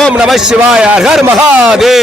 ஓம் நம சிவாய ஹர் மகாதே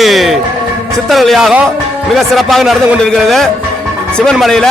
சித்தர்கள் யாகம் மிக சிறப்பாக நடந்து கொண்டிருக்கிறது. சிவன் மலையில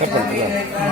చెప్పండి.